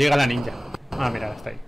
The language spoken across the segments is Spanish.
Siga la ninja. Ah, mira, está ahí.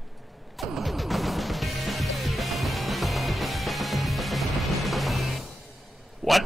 What?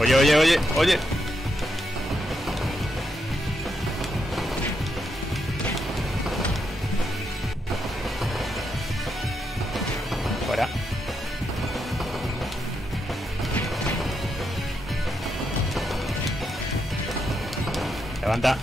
Oye, oye, oye, oye. Levanta.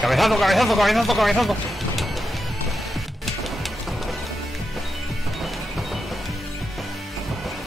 Cabezazo, cabezazo, cabezazo, cabezazo.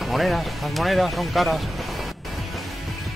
Monedas, las monedas son caras.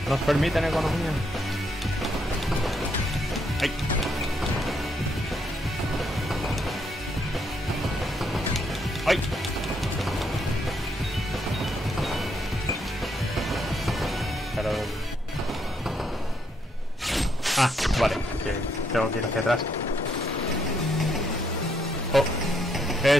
Nos permiten economía. ¡Ay!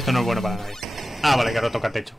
Esto no es bueno para nadie. Ah, vale, que ahora toca techo.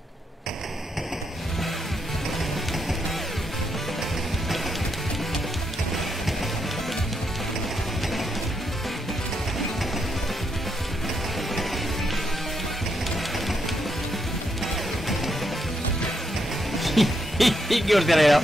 ¡Qué hostia le he dado!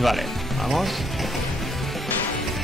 Vale, vamos.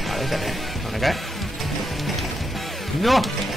Vale, sale. ¿Dónde cae? ¡No!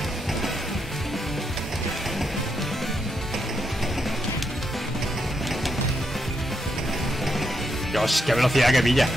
Dios, qué velocidad que pilla.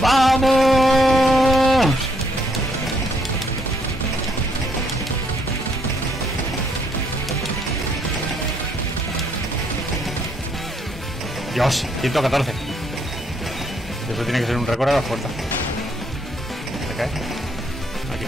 ¡Vamos! Dios, 114. Eso tiene que ser un récord a la fuerza. ¿Se cae? Aquí.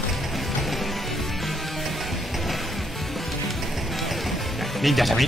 Ninjas a mí.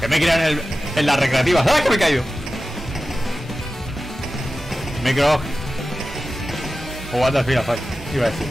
Que me crean el- en las recreativas. ¡Ah, que me he caído! Creo jugando al Final Fight, iba a decir.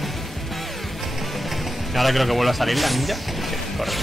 Ahora creo que vuelve a salir la ninja. Sí, correcto.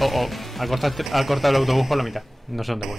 Oh, oh, ha cortado, ha cortado el autobús por la mitad. No sé dónde voy.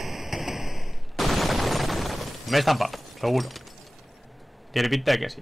Me he estampado, seguro. Tiene pinta de que sí.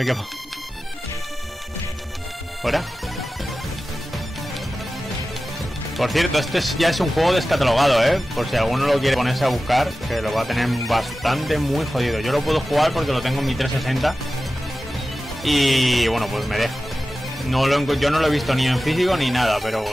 He quemado. ¿Fuera? Por cierto, este es- ya es un juego descatalogado, ¿eh? Por si alguno lo quiere ponerse a buscar, que lo va a tener bastante muy jodido. Yo lo puedo jugar porque lo tengo en mi 360 y bueno, pues me deja. No lo, yo no lo he visto ni en físico ni nada, pero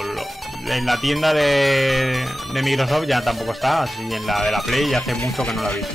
en la tienda de, de Microsoft ya tampoco está, así en la de la Play ya hace mucho que no la he visto.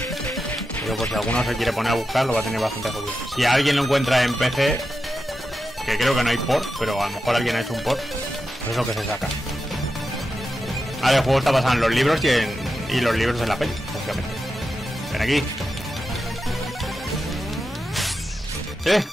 Pero por si alguno se quiere poner a buscar, lo va a tener bastante jodido. Si alguien lo encuentra en PC, que creo que no hay port, pero a lo mejor alguien ha hecho un port, pues es lo que se saca. Ahora el juego está basado en los libros y, en, y los libros en la peli, obviamente. Ven aquí. ¿Eh?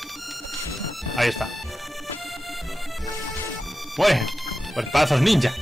Ahí está. Bueno, pues pasos ninja.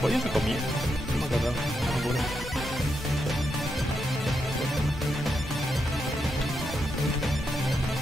Pollo se comía. No me acordaba. no me.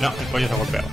No, el pollo se ha golpeado.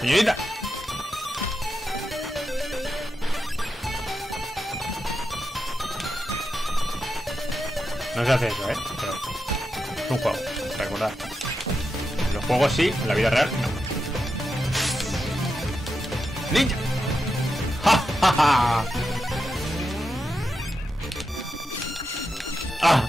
Señorita. No se hace eso, ¿eh? Pero es un juego, recordad. En los juegos sí, en la vida real no. ¡Ninja! ¡Ja, ja! ¡Ah!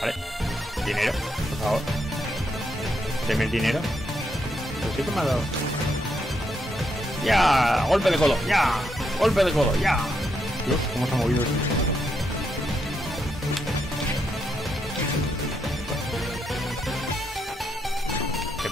Vale. Dinero, por favor. Deme el dinero. Pero sí que me ha dado. ¡Ya! ¡Golpe de codo! ¡Ya! ¡Golpe de codo! ¡Ya! Dios, cómo se ha movido eso.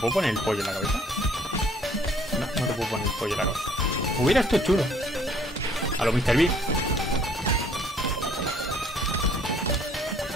Puedo poner el pollo en la cabeza? no te puedo poner el pollo la cosa. Hubiera esto chulo. A lo Mr. B.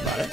Vale.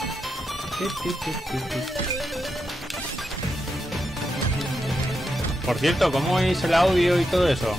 Por cierto, ¿cómo es el audio y todo eso?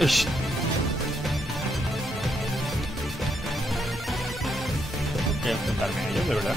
Ish. Tengo que enfrentarme a ellos, de verdad.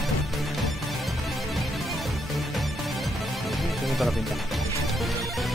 Tengo toda la pinta.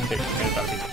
Sí, tiene toda la pinta.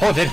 ¡Joder!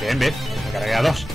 Bien, bien. Me dos.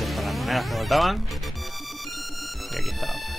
Están las monedas que faltaban. Y aquí está la otra.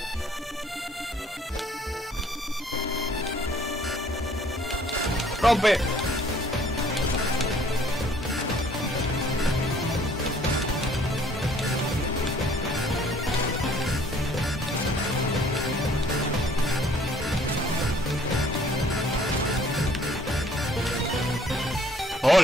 ¡Rompe!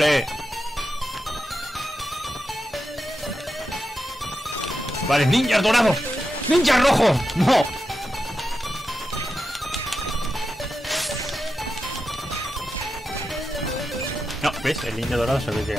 ¡Ole! Vale, ninjas dorados. ¡Ninjas rojos! ¡No! No, ¿ves? El ninja dorado se ve que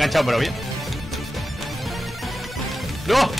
enganchado, pero bien. ¡No!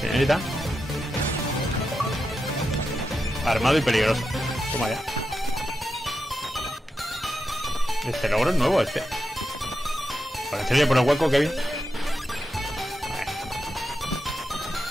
Señorita. Armado y peligroso. Toma ya. Este logro es nuevo, este. Para echarle por el hueco, Kevin.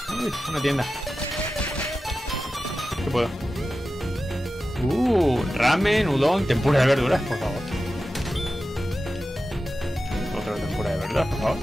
Uy, una tienda. ¿Qué puedo? Uh, ramen, udon, tempura de verduras, por favor. Verduras, por favor.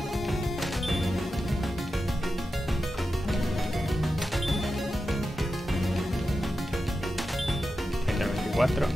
Este 24.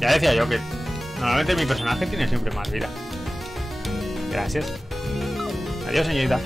Ya decía yo que normalmente mi personaje tiene siempre más vida. Gracias. Adiós, señorita.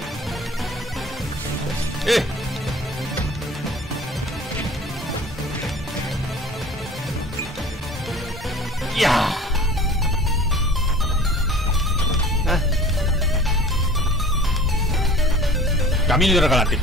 ¡Eh! ¡Ya! Camino intergaláctico.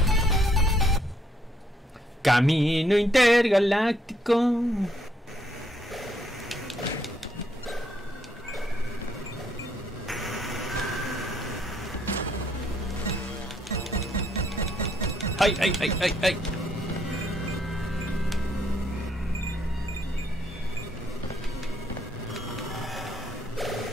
Camino intergaláctico. ¡Ay, ay, ay, ay, ay!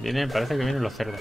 Vienen, parece que vienen los cerdos.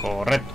Correcto.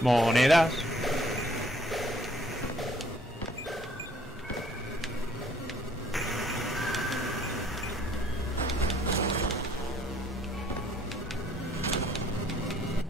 Monedas.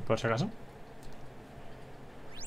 Por si acaso.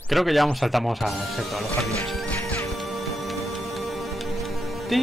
Creo que ya vamos saltamos a todos los jardines. ¡No!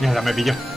Mierda, me pilló.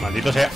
Maldito sea.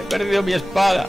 He perdido mi espada.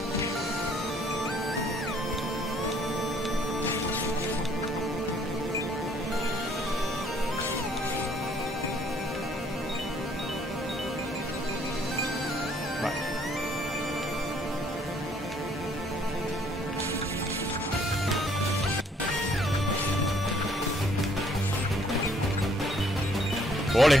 Ole.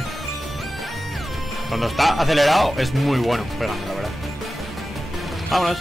Cuando está acelerado es muy bueno pegando, la verdad. Vámonos.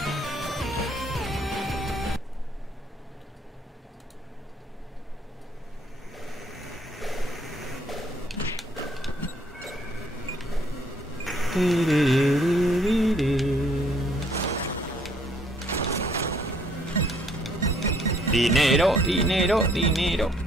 Dinero, dinero, dinero.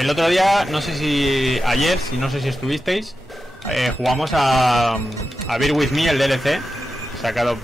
El otro día, no sé si ayer, si no sé si estuvisteis, eh, jugamos a, a Beer With Me, el DLC, sacado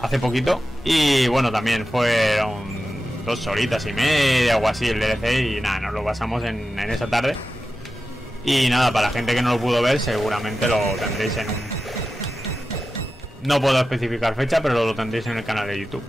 hace poquito. Y bueno, también fueron dos horitas y media o así el DLC y nada, nos lo pasamos en, en esa tarde. Y nada, para la gente que no lo pudo ver, seguramente lo tendréis en un... No puedo especificar fecha, pero lo tendréis en el canal de YouTube.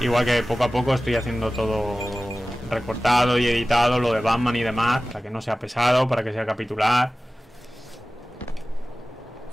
Igual que poco a poco estoy haciendo todo recortado y editado, lo de Batman y demás, para que no sea pesado, para que sea capitular.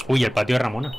Uy, el patio de Ramona.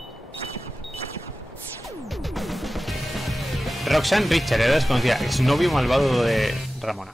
Roxanne Richter era desconocida, exnovio malvado de Ramona.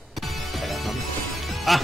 Ah,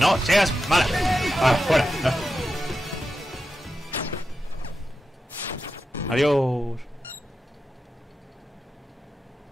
No, seas mala. Ah, fuera. Ah. Adiós.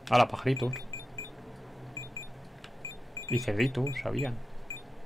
Hola, pajaritos. Y cerditos, sabían.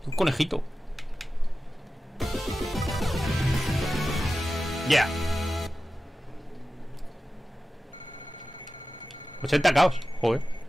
Un conejito. Ya. 80 caos, joder.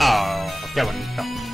Ah, qué bonito.